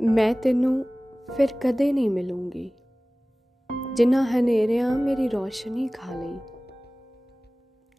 ਮੈਂ ਤੈਨੂੰ ਫਿਰ ਕਦੇ ਨਹੀਂ ਮਿਲੂੰਗੀ। ਜਿਨ੍ਹਾਂ ਹਨੇਰਿਆਂ ਮੇਰੀ ਰੋਸ਼ਨੀ ਖਾ ਲਈ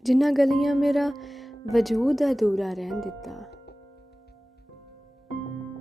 ਜਿਨ੍ਹਾਂ ਗਲੀਆਂ ਮੇਰਾ ਵਜੂਦ ਅਧੂਰਾ ਰਹਿਣ ਦਿੱਤਾ,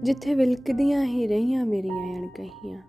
ਜਿੱਥੇ ਵਿਲਕਦੀਆਂ ਹੀ ਰਹੀਆਂ ਮੇਰੀਆਂ ਅਣਕਹੀਆਂ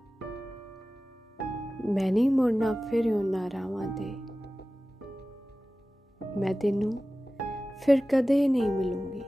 ਮੈਂ ਨਹੀਂ ਮੁੜਨਾ ਫਿਰ ਉਹਨਾਂ ਰਾਵਾਂ ਤੇ। ਮੈਂ ਤੈਨੂੰ ਫਿਰ ਕਦੇ ਨਹੀਂ ਮਿਲੂੰਗੀ,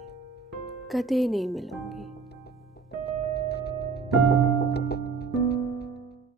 ਕਦੇ ਨਹੀਂ ਮਿਲੂੰਗੀ।